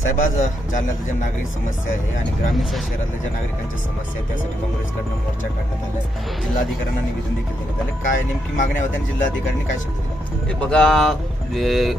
साहेब आज जालन्यातल्या ज्या नागरिक समस्या आहे आणि ग्रामीण शहरातल्या ज्या नागरिकांच्या समस्या आहे त्यासाठी काँग्रेसकडनं मोर्चा काढण्यात आला आहे जिल्हाधिकाऱ्यांना निवेदन देखील देण्यात आलं काय नेमकी मागण्या होत्या आणि जिल्हाधिकाऱ्यांनी काय शब्द हे बघा जे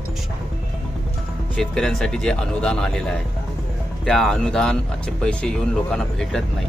शेतकऱ्यांसाठी जे अनुदान आलेलं आहे त्या अनुदानाचे पैसे येऊन लोकांना भेटत नाही.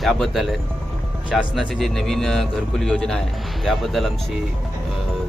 त्याबद्दल शासनाचे जे नवीन घरकुल योजना आहे त्याबद्दल आमची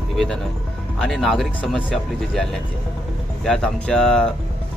निवेदन आहे. आणि नागरिक समस्या आपली जी जालन्याची त्यात आमच्या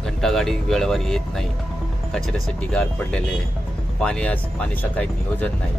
घंटागाडी वेळेवर येत नाही. कचऱ्याचे ढिगार पडलेले आहे. पाणी पाणीचं काही नियोजन नाही.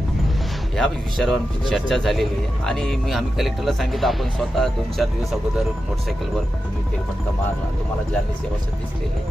ह्या विषयावर आमची चर्चा झालेली आहे. आणि मी आम्ही कलेक्टरला सांगितलं आपण स्वतः दोन चार दिवस अगोदर मोटरसायकलवर तुम्ही तेलफटका मारला. तुम्हाला जालने सेवा दिसलेली आहे.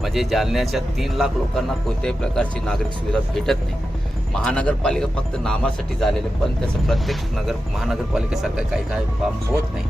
म्हणजे जालन्याच्या तीन लाख लोकांना कोणत्याही प्रकारची नागरिक सुविधा भेटत नाही. महानगरपालिका फक्त नामासाठी झालेले पण त्याचं प्रत्यक्ष नगर महानगरपालिकेसारखं काही काही काम होत नाही.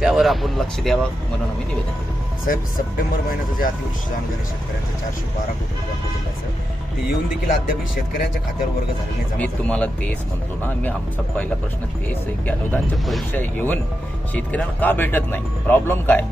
त्यावर आपण लक्ष द्यावं म्हणून आम्ही निवेदन केलं. साहेब सप्टेंबर महिन्याचं जे अतिवृष्टी अनुदान आहे शेतकऱ्यांचं चारशे बारा कोटी रुपये साहेब. ते येऊन देखील अद्याप शेतकऱ्यांच्या खात्यावर वर्ग झाले नाही मी तुम्हाला तेच म्हणतो ना मी आमचा पहिला प्रश्न तेच आहे की अनुदानचे पैसे येऊन शेतकऱ्यांना का भेटत नाही? प्रॉब्लेम काय?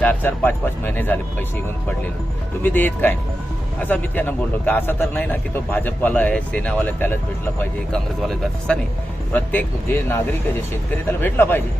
चार चार पाच पाच महिने झाले पैसे येऊन पडलेले. तुम्ही देत काय नाही? असं मी त्यांना बोललो की असं तर नाही ना की तो भाजपवाला आहे सेनावाला त्यालाच भेटला पाहिजे काँग्रेसवाला असं नाही. प्रत्येक जे नागरिक आहे जे शेतकरी त्याला भेटला पाहिजे.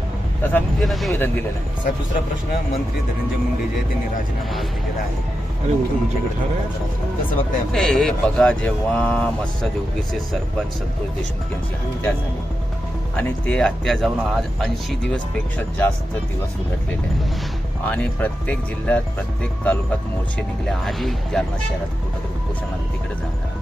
तसं आम्ही त्यांना निवेदन दिलेलं आहे. साहेब दुसरा प्रश्न मंत्री धनंजय मुंडे जे त्यांनी राजीनामा आज दिलेला आहे. मुख्यमंत्र्यांकडे कसं बघताय आपण? हे बघा जेव्हा मत्स्यउद्योगीचे सरपंच संतोष देशमुख यांची हत्या झाली आणि ते हत्या जाऊन आज ऐंशी दिवसपेक्षा जास्त दिवस उलटलेले आहेत. आणि प्रत्येक जिल्ह्यात प्रत्येक तालुक्यात मोर्चे निघले आजही जालना शहरात कुठं उपोषणाला तिकडे जाणार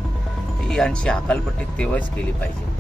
ती यांची हकालपट्टी तेव्हाच केली पाहिजे.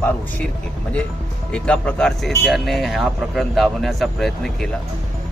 फार उशीर केली. म्हणजे एका प्रकारचे त्याने ह्या प्रकरण दाबवण्याचा प्रयत्न केला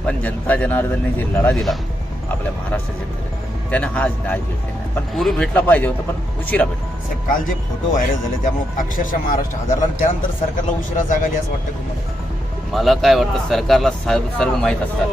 पण जनता जनार्दनने जे लढा दिला आपल्या महाराष्ट्र जनतेने त्याने हा न्याय भेटले नाही. पण पूर्वी भेटला पाहिजे होता पण उशिरा भेटला. साहेब काल जे फोटो व्हायरल झाले त्यामुळे अक्षरशः महाराष्ट्र हादरला आणि त्यानंतर सरकारला उशिरा जागाली असं वाटतं तुम्हाला? मला काय वाटतं सरकारला सर्व सर्व माहीत असतात.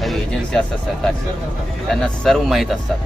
काही एजन्सी असतात सरकारची. त्यांना सर्व माहीत असतात.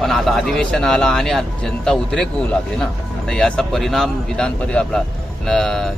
पण आता अधिवेशन आला आणि जनता उद्रेक होऊ लागली ना. आता याचा परिणाम विधान परि आपला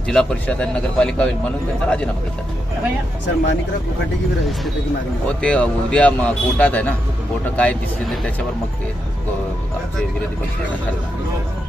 जिल्हा परिषद आणि नगरपालिका होईल म्हणून त्यांचा राजीनामा घेतला सर माणिकराव कुकाटे की भी इस्तीफे की मागणी? हो ते उद्या कोर्टात आहे ना. कोर्ट काय दिसले त्याच्यावर मग ते आमचे विरोधी पक्ष ठरवणार